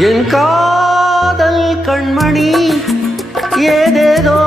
என் காதல் கண்மணி ஏதேதோ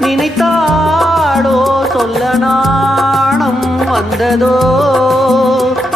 நினைத்தாடோ சொல்ல நாணம் வந்ததோ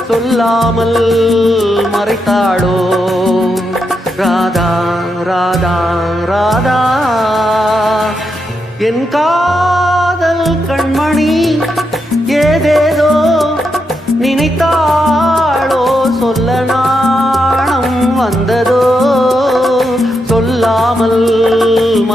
சொல்லாமல் மறைத்தாடோ. ராதா ராதா ராதா என் காதல் கண்மணி ஏதேதோ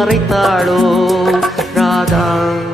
மறைத்தாளோ? ராதா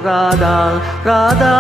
ராதா ராதா.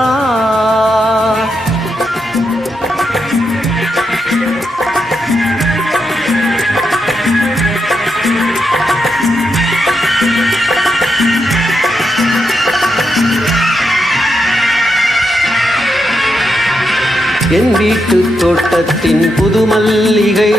என் வீட்டு தோட்டத்தின் புது மல்லிகை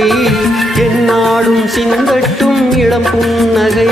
என் நாடும் சிந்தட்டும் இளம் புன்னகை.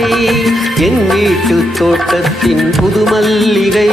என் வீட்டு தோட்டத்தின் புது மல்லிகை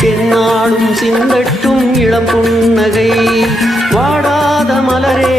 என்னாடும் சிந்தட்டும் இளம் புன்னகை. வாடாத மலரே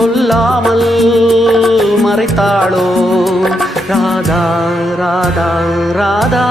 சொல்லாமல் மறைத்தாளோ? ராதா ராதா ராதா.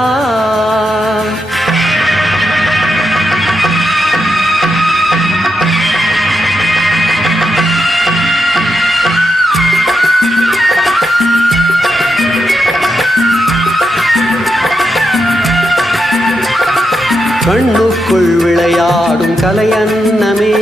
கண்ணுக்குள் விளையாடும் கலையன்னமே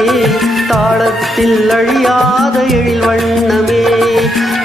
தாளத்தில் அழியாத எழில் வண்ணமே.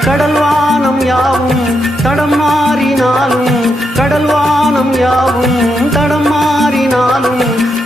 கடல்வானம் யாவும் தடம் மாறினாலும் கடல்வானம் யாவும் தடம் மாறினாலும்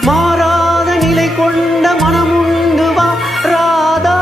மாறாத நிலை கொண்ட மனமுண்டு வா ராதா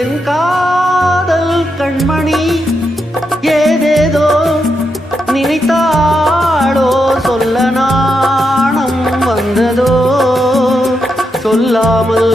என் காதல் கண்மணி ஏதேதோ நினைத்தா சொல்லாமல்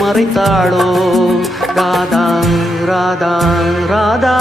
மறைத்தாடோ ராதா ராதா ராதா.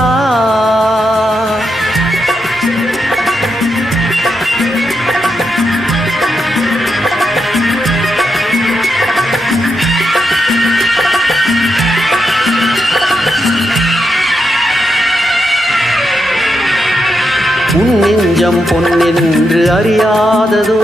உன் நெஞ்சம் பொன்னென்று அறியாததோ?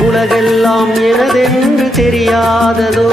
உலகெல்லாம் எனதென்று தெரியாததோ?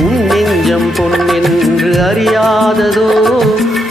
உன் நெஞ்சம் பொன்னென்று அறியாததோ?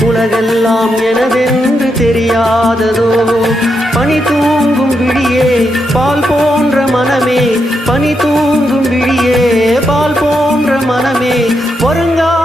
உலகெல்லாம் எனதென்று தெரியாததோ? பனி தூங்கும் விழியே பால் போன்ற மனமே. பனி தூங்கும் விழியே பால் போன்ற மனமே. வருங்காலம்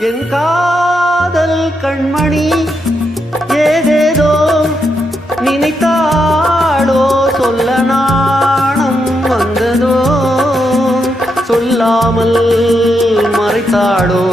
என் காதல் கண்மணி ஏதேதோ நினைத்தாடோ சொல்ல நாணம் வந்ததோ சொல்லாமல் மறைத்தாடோ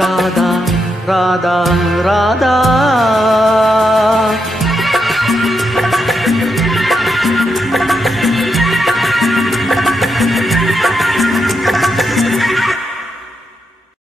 ராதா ராதா ராதா.